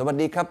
สวัสดีครับ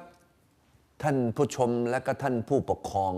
ท่านผู้ชมและก็ท่านผู้ปกครอง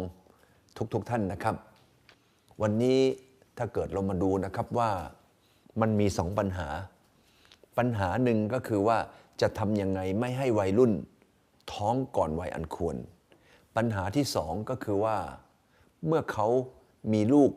ทุกๆทท่านนะครับ วันนี้ถ้าเกิดเรามาดูนะครับว่ามันมีสองปัญหา ปัญหาหนึ่งก็คือว่าจะทำยังไงไม่ให้วัยรุ่นท้องก่อนวัยอันควร ปัญหาที่สองก็คือว่า เมื่อเขามีลูก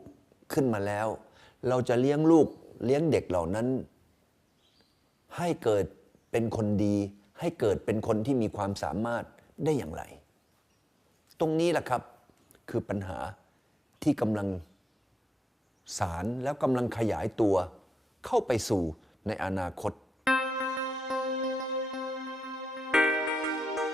ขึ้นมาแล้ว เราจะเลี้ยงลูกเลี้ยงเด็กเหล่านั้น ให้เกิดเป็นคนดี ให้เกิดเป็นคนที่มีความสามารถได้อย่างไร ตรงนี้แหละครับคือปัญหาที่กำลังสารแล้วกำลังขยายตัวเข้าไปสู่ในอนาคต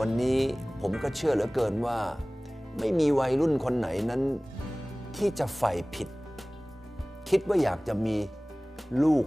วันนี้ผมก็เชื่อเหลือเกินว่า ไม่มีวัยรุ่นคนไหนนั้น ที่จะใฝ่ผิด คิดว่าอยากจะมีลูก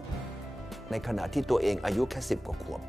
ในขณะที่ตัวเองอายุแค่สิบกว่าขวบ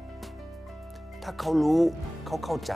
ถ้าเขารู้เขาเข้าใจ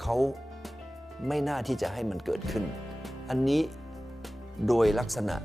เขาไม่น่าที่จะให้มันเกิดขึ้น อันนี้โดยลักษณะ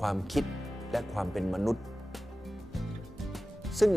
ความคิดและความเป็นมนุษย์ ซึ่ง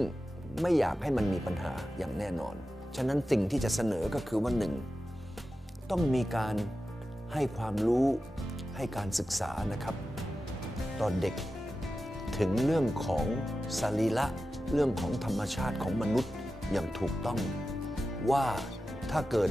ไม่อยากให้มันมีปัญหาอย่างแน่นอน ฉะนั้นสิ่งที่จะเสนอก็คือว่าหนึ่งต้องมีการให้ความรู้ให้การศึกษานะครับ ตอนเด็ก ถึงเรื่องของสรีระเรื่องของธรรมชาติของมนุษย์อย่างถูกต้อง ว่าถ้าเกิด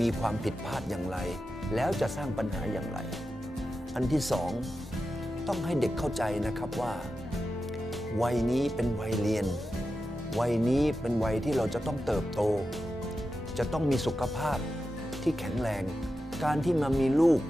มีความผิดพลาดอย่างไร แล้วจะสร้างปัญหาอย่างไร อันที่สองต้องให้เด็กเข้าใจนะครับว่า วัยนี้เป็นวัยเรียน วัยนี้เป็นวัยที่เราจะต้องเติบโต จะต้องมีสุขภาพที่แข็งแรง การที่มามีลูก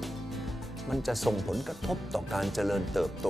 มันจะส่งผลกระทบต่อการเจริญเติบโต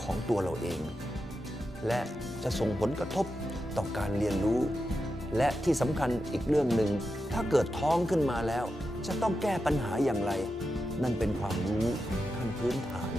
ของตัวเราเอง และจะส่งผลกระทบต่อการเรียนรู้ และที่สำคัญอีกเรื่องหนึ่ง ถ้าเกิดท้องขึ้นมาแล้ว จะต้องแก้ปัญหาอย่างไร นั่นเป็นความรู้ขั้นพื้นฐาน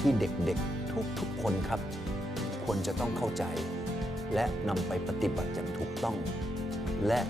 ที่เด็กๆทุกๆคนครับ ควรจะต้องเข้าใจ และนำไปปฏิบัติอย่างถูกต้อง และ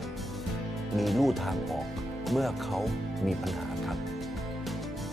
มีลู่ทางออกเมื่อเขามีปัญหาครับ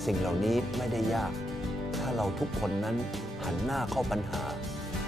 สิ่งเหล่านี้ไม่ได้ยากาเราทุกคนนั้นหันหน้าเข้าปัญหา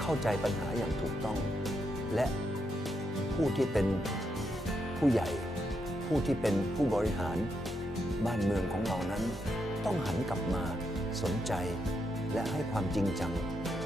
เข้าใจปัญหาอย่างถูกต้อง และผู้ที่เป็นผู้ใหญ่ ผู้ที่เป็นผู้บริหารบ้านเมืองของเรานั้น ต้องหันกลับมาสนใจ และให้ความจริงจัง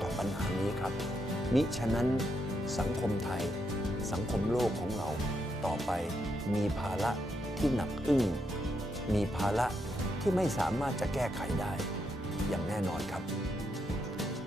ต่อปัญหานี้ครับ มิฉะนั้นสังคมไทย สังคมโลกของเราต่อไปมีภาระที่หนักอึ้งมีภาระที่ไม่สามารถจะแก้ไขได้ อย่างแน่นอนครับ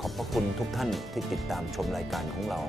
ขอบพระคุณทุกท่านที่ติดตามชมรายการของเรา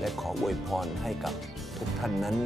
และขออวยพรให้กับทุกท่านนั้น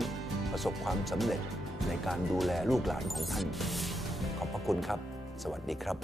ประสบความสำเร็จในการดูแลลูกหลานของท่าน ขอบพระคุณครับ สวัสดีครับ